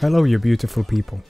Hello you beautiful people.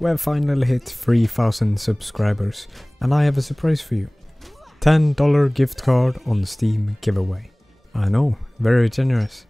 We have finally hit 3000 subscribers and I have a surprise for you. $10 gift card on Steam giveaway. I know, very generous.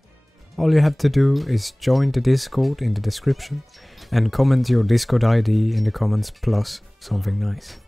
All you have to do is join the Discord in the description and comment your Discord ID in the comments plus something nice.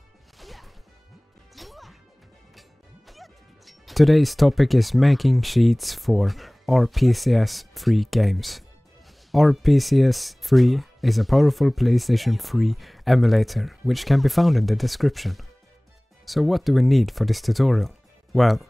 Today's topic is making cheats for RPCS 3 games. RPCS 3 is a powerful PlayStation 3 emulator which can be found in the description. So what do we need for this tutorial? Well,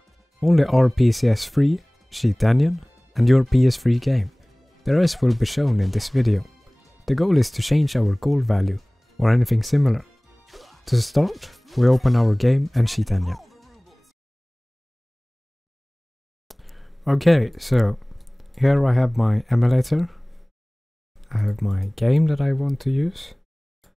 only RPCS 3, Cheat Engine, and your PS3 game. The rest will be shown in this video. The goal is to change our gold value or anything similar. To start, we open our game and Cheat Engine. Okay, so here I have my emulator I have my game that I want to use.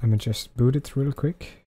Let me just boot it real quick.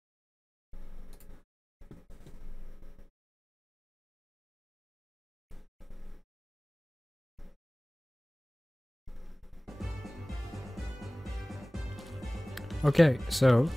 Okay, so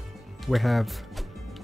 we have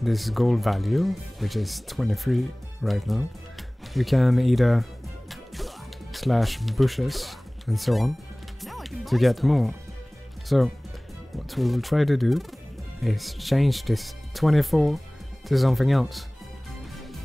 this gold value, which is 23 right now. We can either slash bushes and so on to get more. So what we will try to do is change this 24 to something else.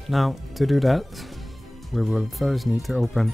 Now to do that we will first need to open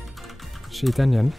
Cheat Engine.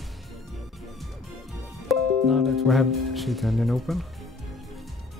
Now that we have Sheet open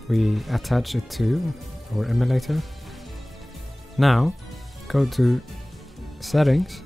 we attach it to our emulator. Now go to settings,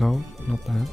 no not that,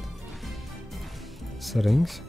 settings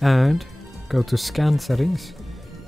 and go to scan settings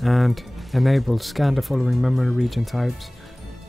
and enable scan the following memory region types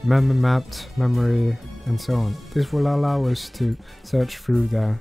memory mapped memory and so on. This will allow us to search through the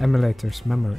emulator's memory.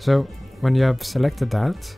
So when you have selected that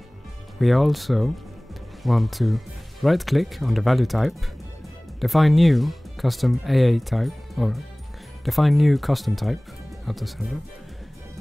we also want to right click on the value type define new custom AA type or define new custom type Auto Assembler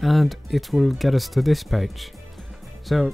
and it will get us to this page so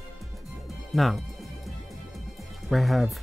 now we have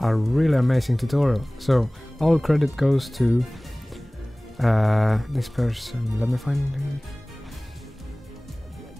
a really amazing tutorial. So all credit goes to uh, this person. Let me find. Him.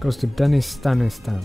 Goes to Dennis Stanistan.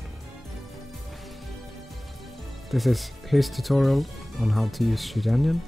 This is his tutorial on how to use Cheat Engine.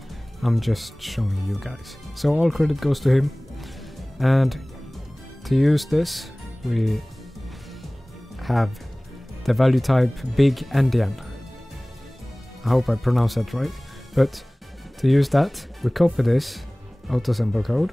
I'm just showing you guys. So all credit goes to him. And to use this, we have the value type big endian. I hope I pronounced that right. But to use that, we copy this auto assemble code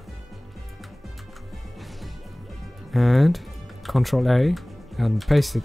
and Control A and paste it.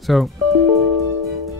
So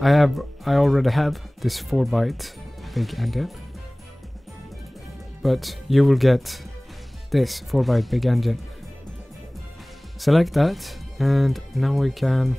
I have I already have this 4 byte big endian, but you will get this 4 byte big endian. Select that and now we can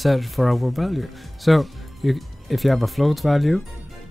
search for our value. So you, if you have a float value,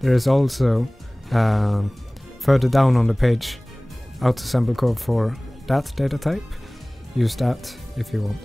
there is also um, further down on the page auto assemble code for that data type. Use that if you want.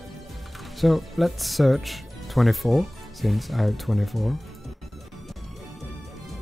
So let's search 24 since I have 24.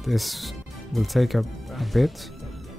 This will take a, a bit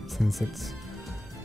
since it's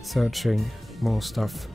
searching more stuff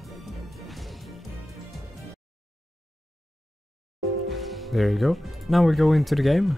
There you go. Now we go into the game.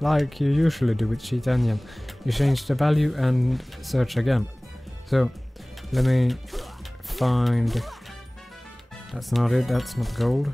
Like you usually do with Cheat Engine. You change the value and search again. So, let me find... That's not it, that's not gold.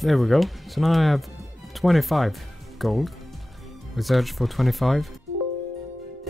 There we go. So now I have 25 gold. We search for 25.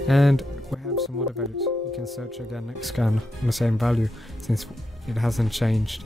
And we have some other values. You can search again next scan on the same value since it hasn't changed.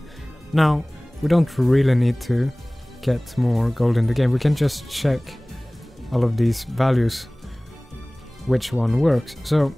Now, we don't really need to get more gold in the game. We can just check all of these values which one works. So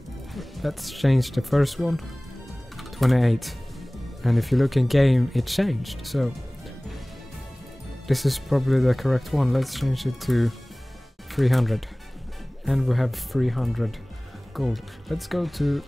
let's change the first one 28 and if you look in game it changed so this is probably the correct one let's change it to 300 and we have 300 gold. Let's go to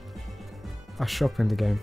a shop in the game.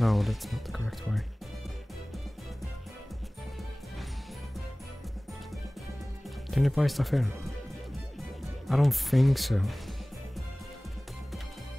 No, that's not the correct way. Can you buy stuff here? I don't think so.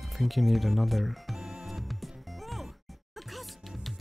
I think you need another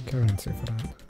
currency for that.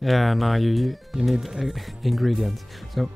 Yeah, now you you, you need uh, ingredients. So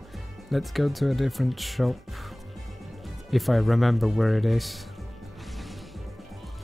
let's go to a different shop. If I remember where it is.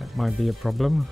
That might be a problem.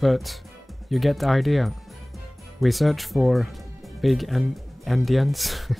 But you get the idea. We search for big en Endians.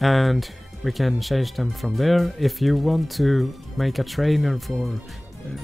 and we can change them from there. If you want to make a trainer for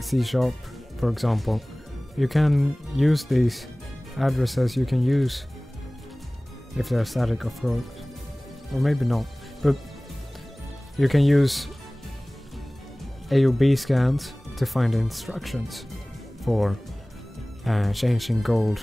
C Sharp, for example, you can use these addresses. You can use if they're static, of course, or maybe not. But you can use AOB scans to find instructions for uh, changing gold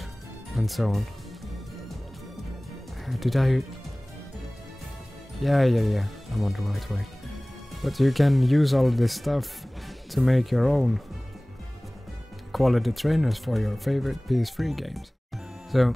and so on. Uh, did I? Yeah, yeah, yeah. I'm on the right way. But you can use all this stuff to make your own quality trainers for your favorite PS3 games. So,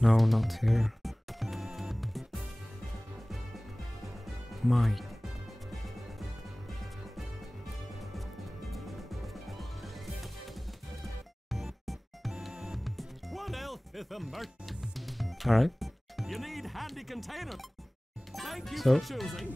no, not here. My. What else is a merc? Alright, You need handy container. Thank you So,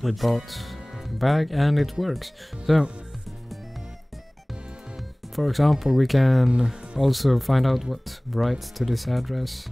we bought a bag and it works. So, for example, we can also find out what writes to this address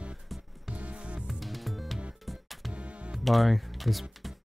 by this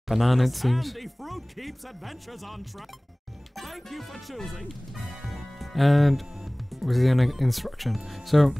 banana, it seems. Sandy fruit keeps adventures on track. Thank you for choosing. and with an instruction. So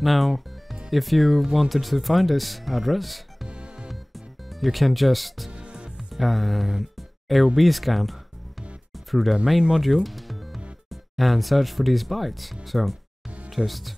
now, if you wanted to find this address, you can just uh, AOB scan through the main module and search for these bytes. So just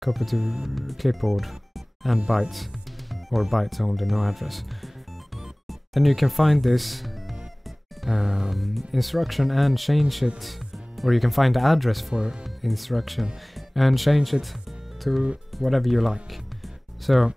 copy to clipboard and bytes, or bytes only, no address. Then you can find this um, instruction and change it, or you can find the address for instruction and change it to whatever you like. So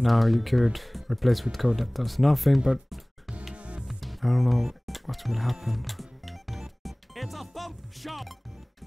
now you could replace with code that does nothing, but I don't know what will happen. It's a thump shop.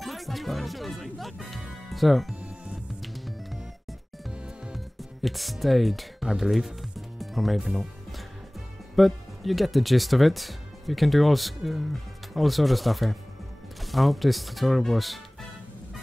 Thank That's you fine. for choosing. So it stayed, I believe, or maybe not. But you get the gist of it. You can do all uh, all sort of stuff here. I hope this tutorial was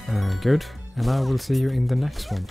uh, good, and I will see you in the next one.